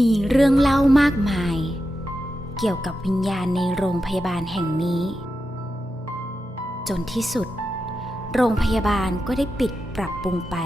มีเรื่องเล่ามากมาย เกี่ยวกับวิญญาณในโรงพยาบาลแห่งนี้ จนที่สุด โรงพยาบาลก็ได้ปิดปรับปรุงไป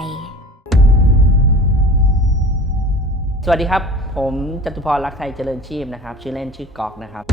สวัสดีครับ ผมจตุพรรักไทยเจริญชีพนะครับ ชื่อเล่นชื่อก๊อกนะครับ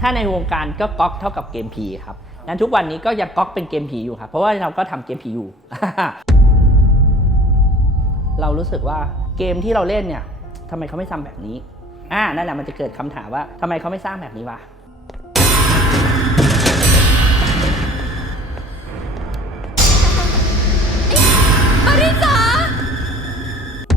ถ้าในวงการก็ก๊อกเท่ากับเกมผีครับงั้นทุกวันนี้ก็ยังก๊อกเป็นเกมผีอยู่ครับ เพราะว่าเราก็ทำเกมผีอยู่ เรารู้สึกว่าเกมที่เราเล่นเนี่ยทำไมเขาไม่ทำแบบนี้อ่านั่นแหละมันจะเกิดคำถามว่าทำไมเขาไม่สร้างแบบนี้วะ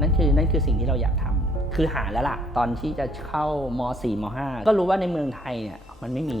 นั่นคือนั่นคือสิ่งที่เราอยากทำคือหาแล้วล่ะ ตอนที่จะเข้าม 4 ม 5 ก็รู้ว่าในเมืองไทยเนี่ยมันไม่มี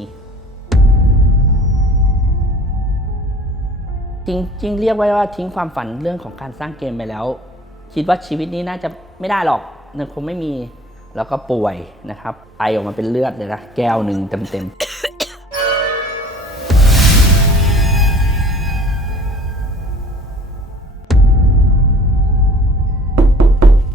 จริงจริงเรียกไว้ว่าทิ้งความฝันเรื่องของการสร้างเกมไปแล้ว คิดว่าชีวิตนี้น่าจะไม่ได้หรอกมันคงไม่มีแล้วก็ป่วยนะครับ ไอออกมาเป็นเลือดเลยนะ แก้วหนึ่งเต็มๆ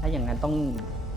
ถ้าอย่างนั้นต้อง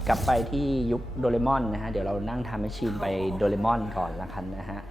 กลับไปที่ยุคโดเรมอนนะฮะ เดี๋ยวเรานั่งทำแมชชีนไปโดเรมอนก่อนละกันนะฮะ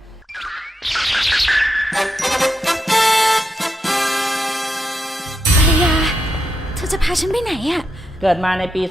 อจะพาฉันไปไหนอะเกิดมาในปี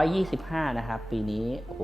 2525 นะครับ ปีนี้ โอ้โห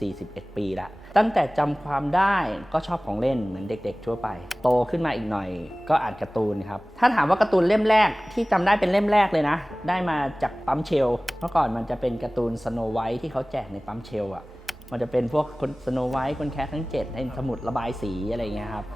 41 ปีละ ตั้งแต่จำความได้ก็ชอบของเล่นเหมือนเด็กๆ ทั่วไป โตขึ้นมาอีกหน่อยก็อ่านการ์ตูนครับ ถ้าถามว่าการ์ตูนเล่มแรกที่จำได้เป็นเล่มแรกเลยนะ ได้มาจากปั๊มเชล เมื่อก่อนมันจะเป็นการ์ตูนสโนไวท์ที่เขาแจกในปั๊มเชลอะมันจะเป็นพวกคนสโนไวท์คนแคททั้ง7ในสมุดระบายสีอะไรเงี้ยครับ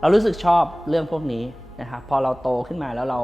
เรารู้สึกชอบเรื่องพวกนี้นะครับ พอเราโตขึ้นมาแล้วเรา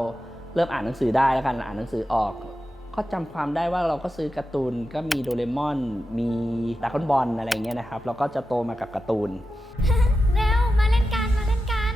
เริ่มอ่านหนังสือได้แล้วกันอ่านหนังสือออก ก็จำความได้ว่าเราก็ซื้อการ์ตูนก็มีโดเรมอน มีดราก้อนบอลอะไรเงี้ยนะครับเราก็จะโตมากับการ์ตูนเร็วมาเล่นกันมาเล่นกัน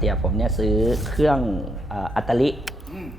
เดี๋ยวผมเนี่ยซื้อเครื่องเอ่ออัตลิ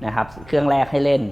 นะครับเครื่องแรกให้เล่น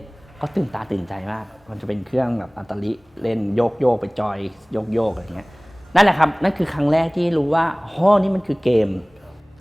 ก็ตื่นตาตื่นใจมาก มันจะเป็นเครื่องแบบอัตลิเล่นโยกโยกไปจอยโยกโยกอะไรเงี้ยนั่นแหละครับนั่นคือครั้งแรกที่รู้ว่าอ๋อนี่มันคือเกม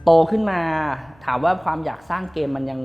โตขึ้นมาถามว่าความอยากสร้างเกมมันยัง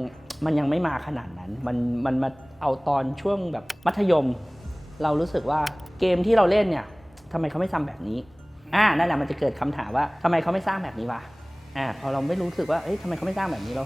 มันยังไม่มาขนาดนั้น มันมันมาเอาตอนช่วงแบบมัธยม เรารู้สึกว่าเกมที่เราเล่นเนี่ยทำไมเขาไม่ทำแบบนี้อ่านั่นแหละมันจะเกิดคำถามว่าทำไมเขาไม่สร้างแบบนี้วะอ่าพอเราไม่รู้สึกว่าเอ้ยทำไมเขาไม่สร้างแบบนี้เรา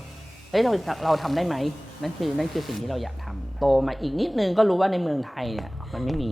เอ้ยเราเราทำได้ไหมนั่นคือนั่นคือสิ่งที่เราอยากทำโตมาอีกนิดนึงก็รู้ว่าในเมืองไทยเนี่ยมันไม่มี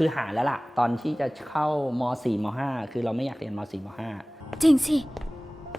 คือหาแล้วล่ะ ตอนที่จะเข้าม4ม5คือเราไม่อยากเรียนม4ม5จริงสิ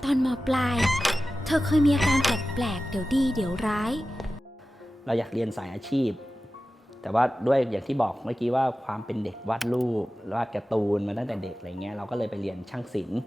ตอนมปลาย เธอเคยมีอาการแปลกๆ เดี๋ยวดี เดี๋ยวร้าย เราอยากเรียนสายอาชีพ แต่ว่าด้วยอย่างที่บอกเมื่อกี้ว่าความเป็นเด็กวาดรูปวาดการ์ตูนมาตั้งแต่เด็กอะไรเงี้ยเราก็เลยไปเรียนช่างศิลป์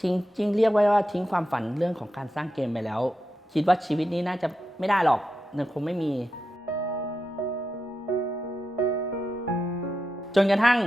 จริงจริงเรียกไว้ว่าทิ้งความฝันเรื่องของการสร้างเกมไปแล้ว คิดว่าชีวิตนี้น่าจะไม่ได้หรอกมันคงไม่มี จนกระทั่ง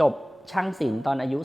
จบช่างศิลป์ตอนอายุ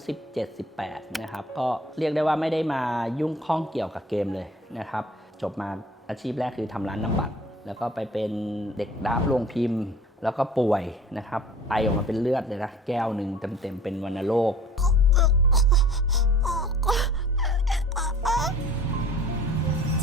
17-18 นะครับ ก็เรียกได้ว่าไม่ได้มายุ่งข้องเกี่ยวกับเกมเลยนะครับ จบมาอาชีพแรกคือทำร้านน้ำบัตรแล้วก็ไปเป็นเด็กดาบโรงพิมพ์ แล้วก็ป่วยนะครับไอออกมาเป็นเลือดเลยนะ แก้วหนึ่งเต็มๆเป็นวัณโรค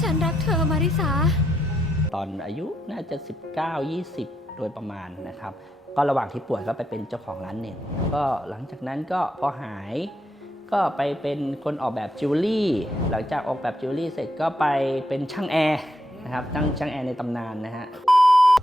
ฉันรักเธอมาริสา ตอนอายุน่าจะ 19 20 โดยประมาณนะครับ ก็ระหว่างที่ป่วยก็ไปเป็นเจ้าของร้านเน็ตก็หลังจากนั้นก็พอหายก็ไปเป็นคนออกแบบจิวเวลรี่ หลังจากออกแบบจิวเวลรี่เสร็จก็ไปเป็นช่างแอร์นะครับช่างช่างแอร์ในตำนานนะฮะ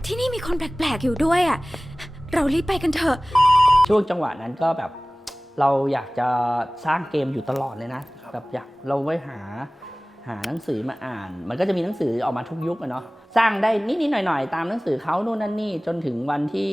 ที่นี่มีคนแปลกๆอยู่ด้วยอะเรารีบไปกันเถอะ ช่วงจังหวะนั้นก็แบบเราอยากจะสร้างเกมอยู่ตลอดเลยนะ แบบอยากเราไว้หา หาหนังสือมาอ่าน มันก็จะมีหนังสือออกมาทุกยุคอะเนาะสร้างได้นิดๆหน่อยๆ ตามหนังสือเขานู่นนั่นนี่จนถึงวันที่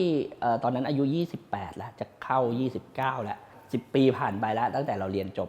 ตอนนั้นอายุ 28 แล้ว จะเข้า 29 แล้ว 10 ปีผ่านไปแล้ว ตั้งแต่เราเรียนจบ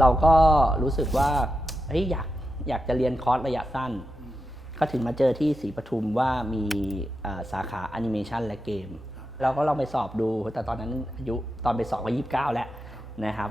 เราก็รู้สึกว่าเฮ้ยอยากอยากจะเรียนคอร์สระยะสั้น ก็ถึงมาเจอที่ศรีปทุมว่ามีสาขาแอนิเมชันและเกม เราก็ลองไปสอบดูแต่ตอนนั้นอายุตอนไปสอบก็ยี่สิบเก้าแล้วนะครับ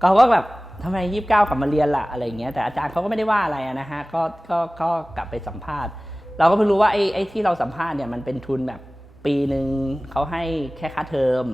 เขาก็แบบ ทำไมยี่สิบเก้ากลับมาเรียนล่ะอะไรอย่างเงี้ยแต่อาจารย์เขาก็ไม่ได้ว่าอะไรนะฮะก็ก็ก็กลับไปสัมภาษณ์ เราก็เพิ่งรู้ว่าไอ้ไอ้ที่เราสัมภาษณ์เนี่ยมันเป็นทุนแบบปีหนึ่งเขาให้แค่ค่าเทอม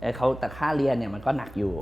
เอ่อเขาแต่ค่าเรียนเนี่ยมันก็หนักอยู่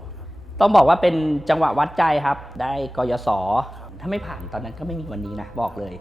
ต้องบอกว่าเป็นจังหวะวัดใจครับ ได้กยศถ้าไม่ผ่านตอนนั้นก็ไม่มีวันนี้นะบอกเลย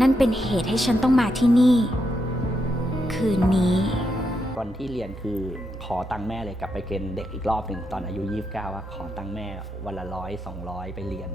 นั่นเป็นเหตุให้ฉันต้องมาที่นี่ คืนนี้ วันที่เรียนคือขอตังค์แม่เลยกลับไปเกณฑ์เด็กอีกรอบหนึ่งตอนอายุ 29 ว่าขอตังค์แม่วันละร้อยสองร้อยไปเรียน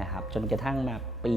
นะครับจนกระทั่งมาปี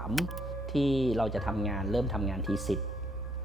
3 ที่เราจะทำงานเริ่มทำงานทีสิทธ์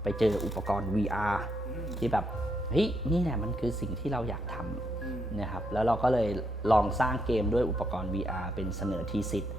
ไปเจออุปกรณ์ VR ที่แบบเฮ้ยนี่แหละมันคือสิ่งที่เราอยากทำนะครับแล้วเราก็เลยลองสร้างเกมด้วยอุปกรณ์ VR เป็นเสนอทีสิทธ์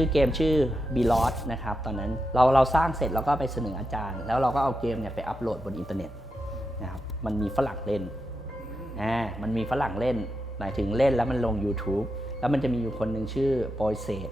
อเกมชื่อ b e l o t นะครับตอนนั้นเราเราสร้างเสร็จเราก็ไปเสนออาจารย์ แล้วเราก็เอาเกมเนี่ยไปอัปโหลดบนอินเทอร์เน็ตนะครับมันมีฝรั่งเล่นอ่ามันมีฝรั่งเล่นหมายถึงเล่นแล้วมันลง YouTube แล้วมันจะมีอยู่คนหนึ่งชื่อโปรยเซต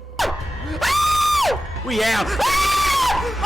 We have.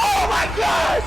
Oh my gosh!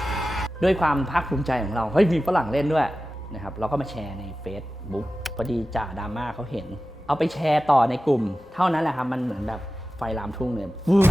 ด้วยความภาคภูมิใจของเราเฮ้ยมีฝรั่งเล่นด้วยนะครับเราก็มาแชร์ใน Facebook พอดีจ่าดราม่าเขาเห็น เอาไปแชร์ต่อในกลุ่ม เท่านั้นแหละครับมันเหมือนแบบ ไฟลามทุ่งเลยวูบ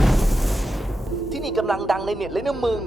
ที่นี่กำลังดังในเน็ตเลยนะมึง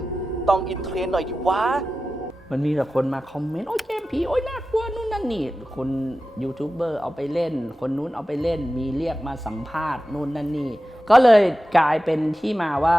ต้องอินเทรนด์หน่อยดิวะ มันมีแต่คนมาคอมเมนต์ โอ้ยเกมผี โอ้ยน่ากลัวนู่นนั่นนี่ คนยูทูบเบอร์เอาไปเล่น คนนู้นเอาไปเล่น มีเรียกมาสัมภาษณ์นู่นนั่นนี่ ก็เลยกลายเป็นที่มาว่า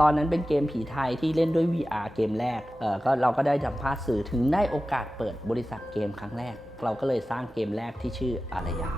ตอนนั้นเป็นเกมผีไทยที่เล่นด้วย VR เกมแรก เออก็เราก็ได้สัมภาษณ์สื่อถึงได้โอกาสเปิดบริษัทเกมครั้งแรก เราก็เลยสร้างเกมแรกที่ชื่ออารยา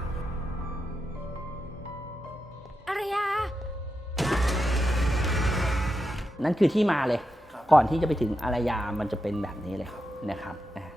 นั่นคือที่มาเลย ก่อนที่จะไปถึงอารยามันจะเป็นแบบนี้เลยนะครับนะ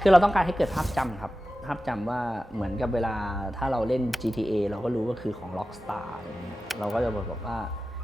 คือเราต้องการให้เกิดภาพจำครับ ภาพจำว่าเหมือนกับเวลาถ้าเราเล่น GTA เราก็รู้ว่าคือของ Rockstar อะไรเงี้ยเราก็จะบอกว่า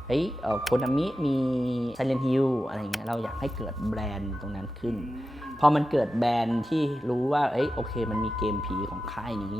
เฮ้ยโคนามิมี Silent Hill อะไรเงี้ยเราอยากให้เกิดแบรนด์ตรงนั้นขึ้น พอมันเกิดแบรนด์ที่รู้ว่าเอ้ยโอเค มันมีเกมผีของค่ายนี้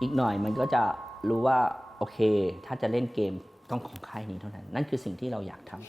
อีกหน่อยมันก็จะรู้ว่าโอเค ถ้าจะเล่นเกม ต้องของค่ายนี้เท่านั้น นั่นคือสิ่งที่เราอยากทำ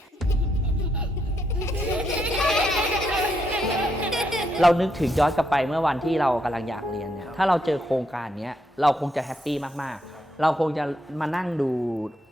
เรานึกถึงย้อนกลับไปเมื่อวันที่เรากำลังอยากเรียนเนี่ยถ้าเราเจอโครงการเนี้ยเราคงจะแฮปปี้มากๆ เราคงจะมานั่งดู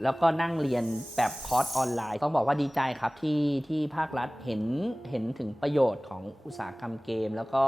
แล้วก็นั่งเรียนแบบคอร์สออนไลน์ ต้องบอกว่าดีใจครับที่ที่ภาครัฐเห็นเห็นถึงประโยชน์ของอุตสาหกรรมเกม แล้วก็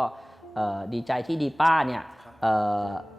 เอ่อดีใจที่ดีป้าเนี่ยเอ่อ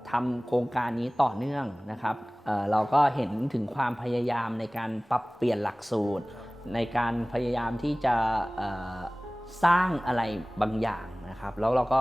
ทำโครงการนี้ต่อเนื่องนะครับเเราก็เห็นถึงความพยายามในการปรับเปลี่ยนหลักสูตร ในการพยายามที่จะสร้างอะไรบางอย่างนะครับ แล้วเราก็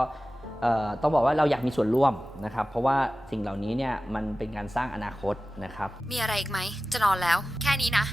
ต้องบอกว่าเราอยากมีส่วนร่วมนะครับ เพราะว่าสิ่งเหล่านี้เนี่ยมันเป็นการสร้างอนาคตนะครับ มีอะไรอีกไหมจะนอนแล้ว แค่นี้นะ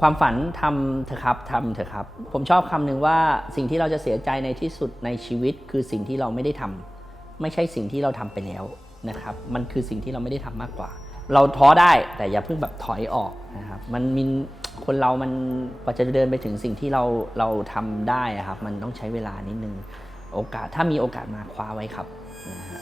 ความฝันทำเถอะครับทำเถอะครับ ผมชอบคำหนึ่งว่าสิ่งที่เราจะเสียใจในที่สุดในชีวิต คือสิ่งที่เราไม่ได้ทำไม่ใช่สิ่งที่เราทำไปแล้วนะครับ มันคือสิ่งที่เราไม่ได้ทำมากกว่า เราท้อได้แต่อย่าเพิ่งแบบถอยออกนะครับ มันมีคนเรามันกว่าจะเดินไปถึงสิ่งที่เราเราทำได้อะครับ มันต้องใช้เวลานิดนึงโอกาสถ้ามีโอกาสมาคว้าไว้ครับนะฮะ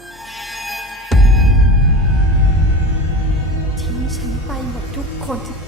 ทิ้งฉันไปหมดทุกคนที่